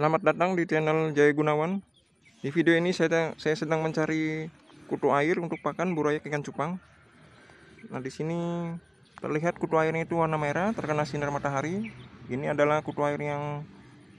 Selamat datang di channel Jaya Gunawan. Di video ini saya saya sedang mencari kutu air untuk pakan burayak ikan cupang. Nah, di sini terlihat kutu airnya itu warna merah terkena sinar matahari. Ini adalah kutu air yang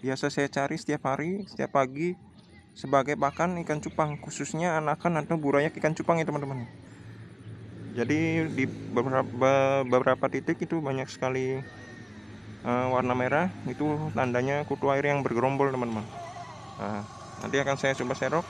biasa saya cari setiap hari, setiap pagi sebagai pakan ikan cupang, khususnya anakan atau burayak ikan cupang ya teman-teman. Jadi di beberapa beberapa titik itu banyak sekali uh, warna merah itu tandanya kutu air yang bergerombol teman-teman. Nah, nanti akan saya coba serok.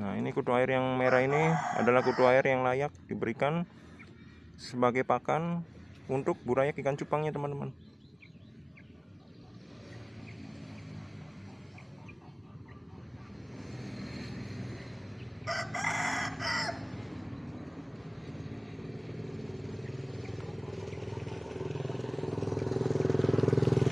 Nah ini kutu air yang merah ini adalah kutu air yang layak diberikan sebagai pakan untuk burayak ikan cupangnya teman-teman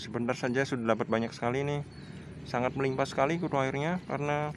sebentar saja sudah dapat banyak sekali nih. Sangat melimpah sekali kutu airnya karena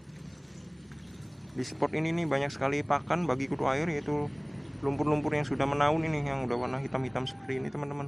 di spot ini nih banyak sekali pakan bagi kutu air yaitu lumpur-lumpur yang sudah menaun ini yang udah warna hitam-hitam seperti ini teman-teman.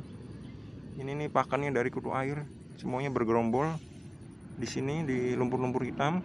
Ini nih pakannya dari kutu air. Semuanya bergerombol di sini di lumpur-lumpur hitam.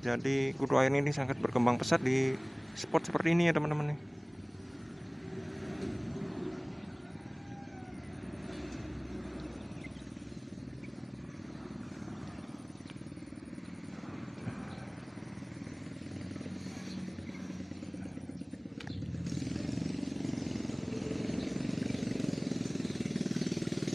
Jadi kutu air ini sangat berkembang pesat di spot seperti ini ya teman-teman nih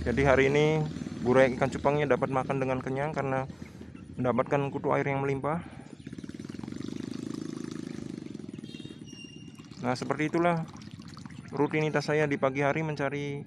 Jadi hari ini burayak ikan cupangnya dapat makan dengan kenyang karena mendapatkan kutu air yang melimpah. Nah seperti itulah rutinitas saya di pagi hari mencari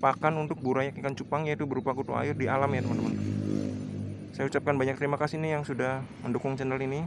pakan untuk burayak ikan cupang yaitu berupa kutu air di alam ya teman-teman. Saya ucapkan banyak terima kasih nih yang sudah mendukung channel ini.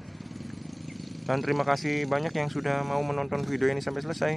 Dan terima kasih banyak yang sudah mau menonton video ini sampai selesai.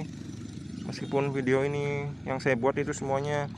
Meskipun video ini yang saya buat itu semuanya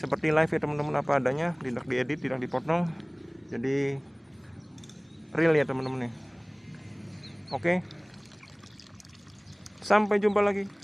seperti live ya teman-teman apa adanya. Tidak diedit tidak dipotong. Jadi real ya teman-teman nih oke. Sampai jumpa lagi